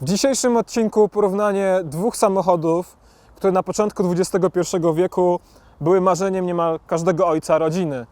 W dzisiejszym odcinku porównanie dwóch samochodów, które na początku XXI wieku były marzeniem niemal każdego ojca rodziny,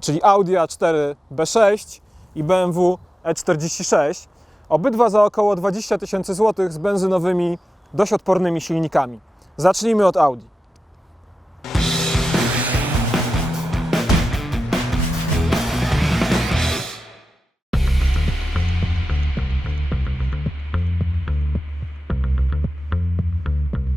czyli Audi A4 B6 i BMW E46. Obydwa za około 20 tysięcy złotych z benzynowymi, dość odpornymi silnikami. Zacznijmy od Audi.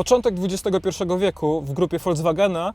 Początek XXI wieku w grupie Volkswagena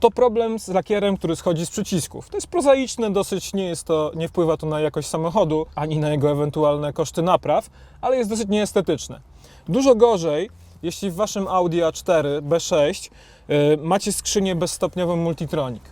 to problem z lakierem, który schodzi z przycisków. To jest prozaiczne, dosyć nie jest to, nie wpływa to na jakość samochodu, ani na jego ewentualne koszty napraw, ale jest dosyć nieestetyczne. Dużo gorzej, jeśli w waszym Audi A4 B6 yy, macie skrzynię bezstopniową Multitronic.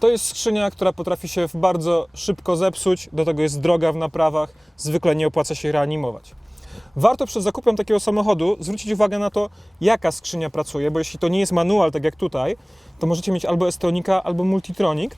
To jest skrzynia, która potrafi się bardzo szybko zepsuć, do tego jest droga w naprawach, zwykle nie opłaca się reanimować. Warto przed zakupem takiego samochodu zwrócić uwagę na to, jaka skrzynia pracuje, bo jeśli to nie jest manual, tak jak tutaj, to możecie mieć albo S-Tronika, albo Multitronic.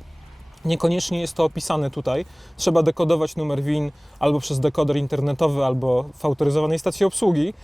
Niekoniecznie jest to opisane tutaj. Trzeba dekodować numer WIN albo przez dekoder internetowy, albo w autoryzowanej stacji obsługi.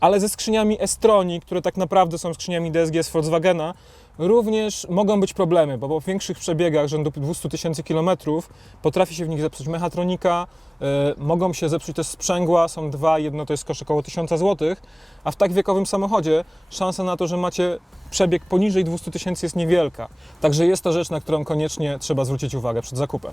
Ale ze skrzyniami S-Tronic, które tak naprawdę są skrzyniami DSG z Volkswagena, również mogą być problemy, bo po większych przebiegach rzędu 200 tysięcy kilometrów potrafi się w nich zepsuć mechatronika, yy, mogą się zepsuć też sprzęgła, są dwa, jedno to jest koszt około 1000 zł, a w tak wiekowym samochodzie szansa na to, że macie przebieg poniżej 200 tysięcy jest niewielka. Także jest to rzecz, na którą koniecznie trzeba zwrócić uwagę przed zakupem.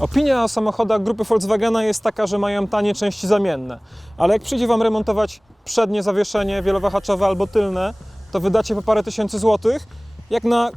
Opinia o samochodach grupy Volkswagena jest taka, że mają tanie części zamienne, ale jak przyjdzie Wam remontować przednie zawieszenie wielowahaczowe albo tylne, to wydacie po parę tysięcy złotych. Jak na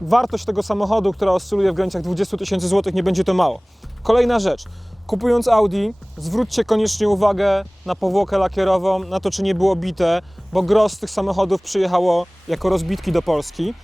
wartość tego samochodu, która oscyluje w granicach 20 tysięcy złotych, nie będzie to mało. Kolejna rzecz. Kupując Audi, zwróćcie koniecznie uwagę na powłokę lakierową, na to, czy nie było bite, bo gros tych samochodów przyjechało jako rozbitki do Polski.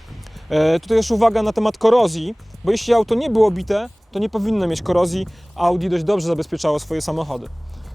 E, tutaj też uwaga na temat korozji, bo jeśli auto nie było bite, to nie powinno mieć korozji. a Audi dość dobrze zabezpieczało swoje samochody.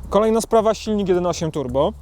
Kolejna sprawa, silnik 1.8 turbo.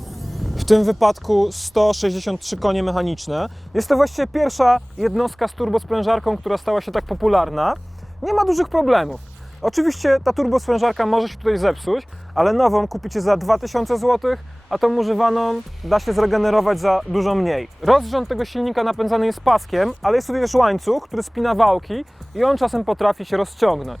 W tym wypadku 163 konie mechaniczne. Jest to właściwie pierwsza jednostka z turbosprężarką, która stała się tak popularna. Nie ma dużych problemów. Oczywiście ta turbosprężarka może się tutaj zepsuć, ale nową kupicie za 2000 zł, a tą używaną da się zregenerować za dużo mniej. Rozrząd tego silnika napędzany jest paskiem, ale jest też łańcuch, który spina wałki i on czasem potrafi się rozciągnąć.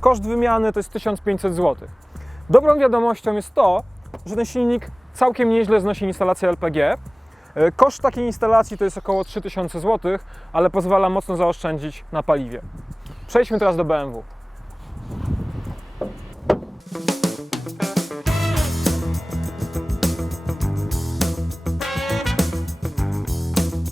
Koszt wymiany to jest 1500 zł. Dobrą wiadomością jest to, że ten silnik całkiem nieźle znosi instalację LPG. E, Koszt takiej instalacji to jest około 3000 zł, ale pozwala mocno zaoszczędzić na paliwie. Przejdźmy teraz do BMW.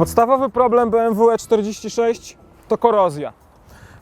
Podstawowy problem BMW E46 to korozja.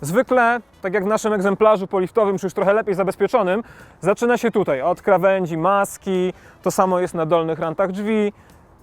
Zwykle, tak jak w naszym egzemplarzu poliftowym, czy już trochę lepiej zabezpieczonym, zaczyna się tutaj, od krawędzi, maski, to samo jest na dolnych rantach drzwi.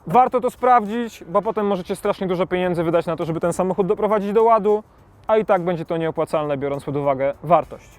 Warto to sprawdzić, bo potem możecie strasznie dużo pieniędzy wydać na to, żeby ten samochód doprowadzić do ładu, a i tak będzie to nieopłacalne, biorąc pod uwagę wartość.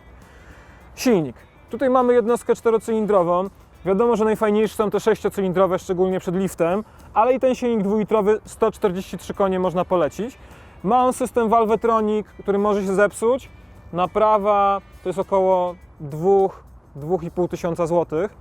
Silnik. Tutaj mamy jednostkę czterocylindrową. Wiadomo, że najfajniejsze są te sześciocylindrowe, szczególnie przed liftem, ale i ten silnik dwulitrowy 143 konie można polecić. Ma on system Valvetronic, który może się zepsuć. Naprawa to jest około 2-2,5 tysiąca złotych.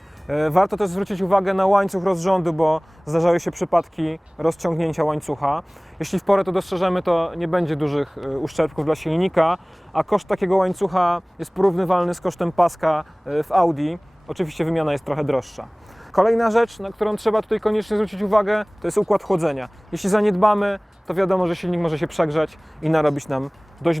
E, Warto też zwrócić uwagę na łańcuch rozrządu, bo zdarzały się przypadki rozciągnięcia łańcucha. Jeśli w porę to dostrzeżemy, to nie będzie dużych e, uszczerbków dla silnika, a koszt takiego łańcucha jest porównywalny z kosztem paska e, w Audi. Oczywiście wymiana jest trochę droższa. Kolejna rzecz, na którą trzeba tutaj koniecznie zwrócić uwagę, to jest układ chłodzenia. Jeśli zaniedbamy, to wiadomo, że silnik może się przegrzać i narobić nam dość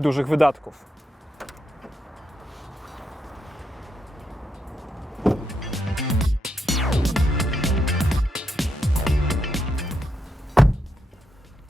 dużych wydatków.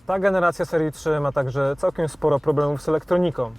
Ta generacja serii 3 ma także całkiem sporo problemów z elektroniką.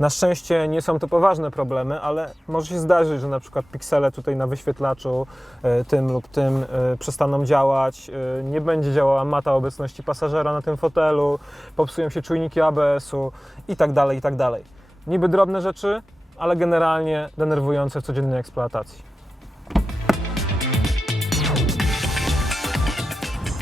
Na szczęście nie są to poważne problemy, ale może się zdarzyć, że na przykład piksele tutaj na wyświetlaczu e, tym lub tym e, przestaną działać, e, nie będzie działała mata obecności pasażera na tym fotelu, popsują się czujniki ABS-u i tak dalej, i tak dalej. Niby drobne rzeczy, ale generalnie denerwujące w codziennej eksploatacji.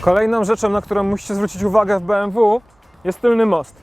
Kolejną rzeczą, na którą musicie zwrócić uwagę w BMW jest tylny most.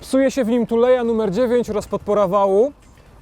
Psuje się w nim tuleja numer 9 oraz podpora wału.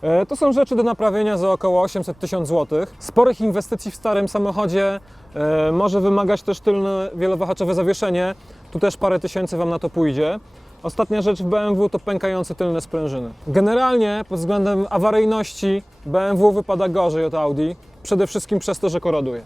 E, To są rzeczy do naprawienia za około 800 tysiąc złotych. Sporych inwestycji w starym samochodzie e, może wymagać też tylne wielowahaczowe zawieszenie. Tu też parę tysięcy Wam na to pójdzie. Ostatnia rzecz w BMW to pękające tylne sprężyny. Generalnie pod względem awaryjności BMW wypada gorzej od Audi. Przede wszystkim przez to, że koroduje.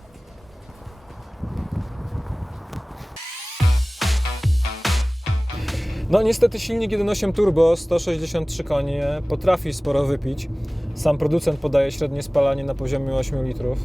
No niestety silnik 1.8 turbo, 163 konie, potrafi sporo wypić. Sam producent podaje średnie spalanie na poziomie 8 litrów,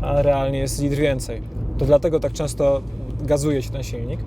a realnie jest litr więcej. To dlatego tak często gazuje się ten silnik.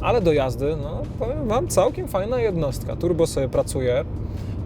Ale do jazdy, no powiem Wam, całkiem fajna jednostka. Turbo sobie pracuje,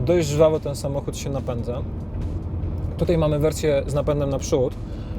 dość żwawo ten samochód się napędza. Tutaj mamy wersję z napędem naprzód,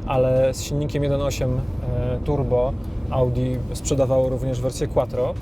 ale z silnikiem 1.8 e, turbo Audi sprzedawało również wersję Quattro.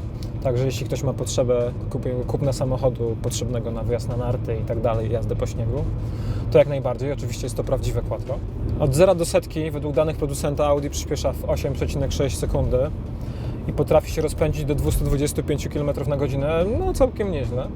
Także jeśli ktoś ma potrzebę kupna samochodu potrzebnego na wyjazd na narty i tak dalej, jazdę po śniegu, to jak najbardziej. Oczywiście jest to prawdziwe Quattro. Od 0 do setki według danych producenta Audi przyspiesza w 8,6 sekundy i potrafi się rozpędzić do 225 km na godzinę, no całkiem nieźle.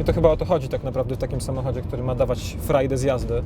I to chyba o to chodzi tak naprawdę w takim samochodzie, który ma dawać frajdę z jazdy.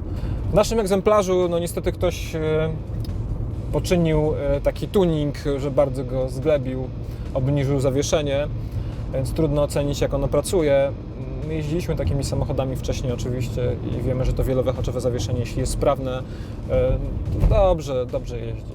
W naszym egzemplarzu, no niestety ktoś e, poczynił e, taki tuning, że bardzo go zglebił, obniżył zawieszenie, więc trudno ocenić jak ono pracuje. My jeździliśmy takimi samochodami wcześniej oczywiście i wiemy, że to wielowahaczowe zawieszenie, jeśli jest sprawne, e, dobrze, dobrze jeździ.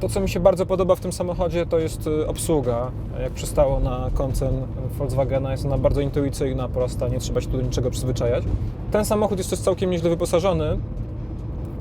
To, co mi się bardzo podoba w tym samochodzie, to jest y, obsługa. Jak przystało na koncern Volkswagena, jest ona bardzo intuicyjna, prosta, nie trzeba się tu do niczego przyzwyczajać. Ten samochód jest też całkiem nieźle wyposażony.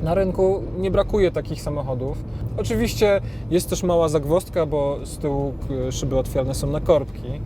Na rynku nie brakuje takich samochodów. Oczywiście jest też mała zagwozdka, bo z tyłu y, szyby otwierane są na korbki,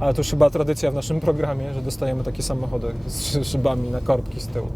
ale to już chyba tradycja w naszym programie, że dostajemy takie samochody z szybami na korbki z tyłu.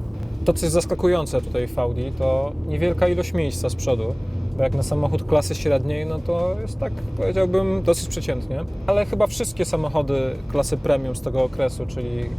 To, co jest zaskakujące tutaj w Audi, to niewielka ilość miejsca z przodu, bo jak na samochód klasy średniej, no to jest tak, powiedziałbym, dosyć przeciętnie. Ale chyba wszystkie samochody klasy premium z tego okresu, czyli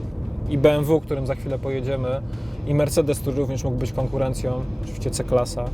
i BMW, którym za chwilę pojedziemy, i Mercedes, który również mógł być konkurencją, oczywiście C-klasa,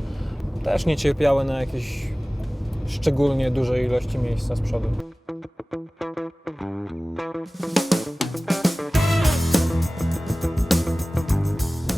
też nie cierpiały na jakieś szczególnie dużej ilości miejsca z przodu.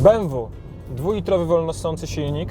BMW, dwulitrowy wolnosący silnik,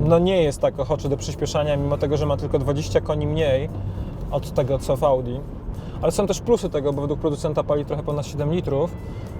no nie jest tak ochoczy do przyspieszania, mimo tego, że ma tylko 20 koni mniej od tego co w Audi. Ale są też plusy tego, bo według producenta pali trochę ponad 7 litrów.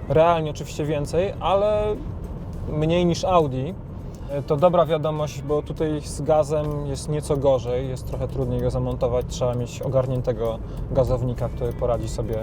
Realnie oczywiście więcej, ale mniej niż Audi. To dobra wiadomość, bo tutaj z gazem jest nieco gorzej, jest trochę trudniej go zamontować. Trzeba mieć ogarniętego gazownika, który poradzi sobie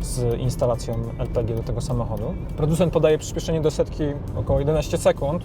z instalacją LPG do tego samochodu. Producent podaje przyspieszenie do setki około 11 sekund,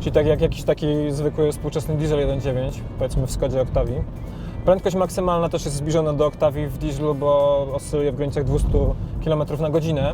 czyli tak jak jakiś taki zwykły współczesny diesel 1.9, powiedzmy w Skodzie Octavii. Prędkość maksymalna też jest zbliżona do Octavii w dieslu, bo oscyluje w granicach 200 km na godzinę.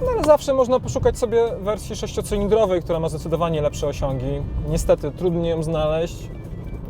No ale zawsze można poszukać sobie wersji sześciocylindrowej, która ma zdecydowanie lepsze osiągi. Niestety trudniej ją znaleźć,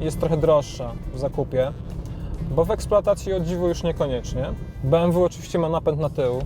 jest trochę droższa w zakupie, bo w eksploatacji o dziwo już niekoniecznie. BMW oczywiście ma napęd na tył,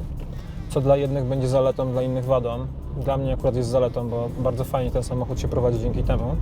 co dla jednych będzie zaletą, dla innych wadą. Dla mnie akurat jest zaletą, bo bardzo fajnie ten samochód się prowadzi dzięki temu.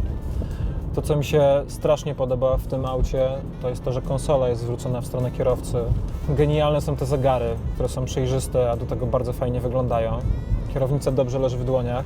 To, co mi się strasznie podoba w tym aucie, to jest to, że konsola jest zwrócona w stronę kierowcy. Genialne są te zegary, które są przejrzyste, a do tego bardzo fajnie wyglądają. Kierownica dobrze leży w dłoniach.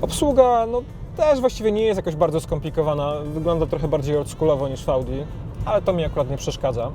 Obsługa, no też właściwie nie jest jakoś bardzo skomplikowana. Wygląda trochę bardziej oldschoolowo niż w Audi, ale to mi akurat nie przeszkadza.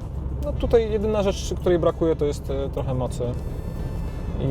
No tutaj jedyna rzecz, której brakuje, to jest e, trochę mocy. I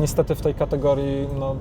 niestety w tej kategorii, no,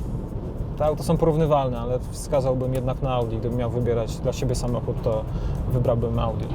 te auta są porównywalne, ale wskazałbym jednak na Audi. Gdybym miał wybierać dla siebie samochód, to wybrałbym Audi.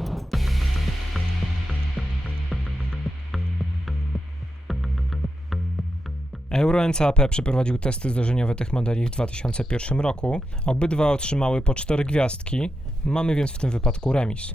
Euro NCAP przeprowadził testy zderzeniowe tych modeli w 2001 roku. Obydwa otrzymały po 4 gwiazdki. Mamy więc w tym wypadku remis.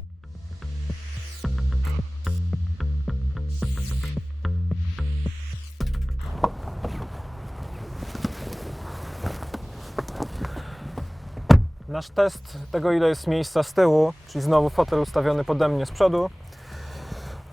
Nasz test tego, ile jest miejsca z tyłu, czyli znowu fotel ustawiony pode mnie z przodu.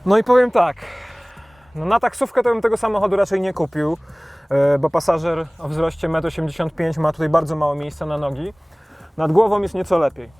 No i powiem tak, No na taksówkę to bym tego samochodu raczej nie kupił, e, bo pasażer o wzroście 1,85 m ma tutaj bardzo mało miejsca na nogi. Nad głową jest nieco lepiej.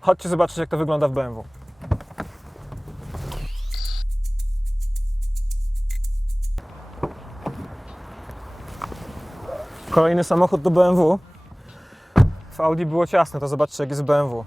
Chodźcie zobaczyć jak to wygląda w BMW. Kolejny samochód do BMW. Audi było ciasne, to zobaczcie jak jest w BMW.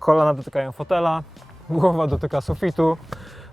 Kolana dotykają fotela, głowa dotyka sufitu.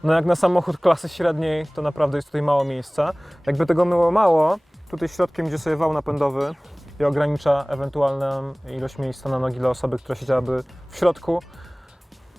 No jak na samochód klasy średniej, to naprawdę jest tutaj mało miejsca. Jakby tego było mało, tutaj środkiem idzie sobie wał napędowy i ogranicza ewentualną ilość miejsca na nogi dla osoby, która siedziałaby w środku.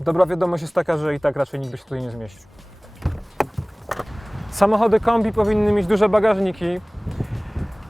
Dobra wiadomość jest taka, że i tak raczej nikt by się tutaj nie zmieścił. Samochody kombi powinny mieć duże bagażniki.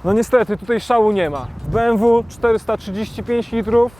No niestety, tutaj szału nie ma. W BMW 435 litrów,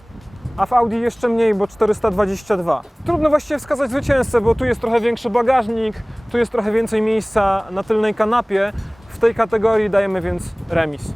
a w Audi jeszcze mniej, bo 422. Trudno właściwie wskazać zwycięzcę, bo tu jest trochę większy bagażnik, tu jest trochę więcej miejsca na tylnej kanapie. W tej kategorii dajemy więc remis.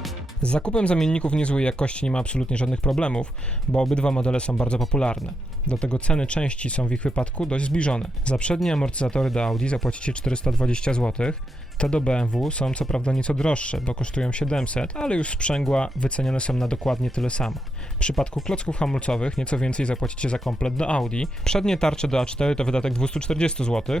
Z zakupem zamienników niezłej jakości nie ma absolutnie żadnych problemów, bo obydwa modele są bardzo popularne. Do tego ceny części są w ich wypadku dość zbliżone. Za przednie amortyzatory do Audi zapłacicie 420 zł, te do BMW są co prawda nieco droższe, bo kosztują 700, ale już sprzęgła wyceniane są na dokładnie tyle samo. W przypadku klocków hamulcowych nieco więcej zapłacicie za komplet do Audi. Przednie tarcze do A4 to wydatek 240 zł,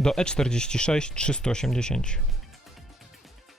do E46 380.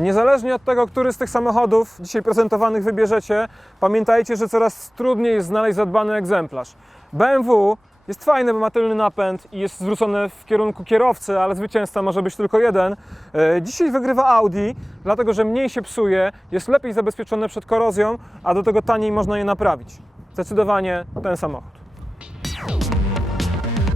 Niezależnie od tego, który z tych samochodów dzisiaj prezentowanych wybierzecie, pamiętajcie, że coraz trudniej jest znaleźć zadbany egzemplarz. BMW jest fajne, bo ma tylny napęd i jest zwrócone w kierunku kierowcy, ale zwycięzca może być tylko jeden. E, Dzisiaj wygrywa Audi, dlatego że mniej się psuje, jest lepiej zabezpieczone przed korozją, a do tego taniej można je naprawić. Zdecydowanie ten samochód.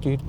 Did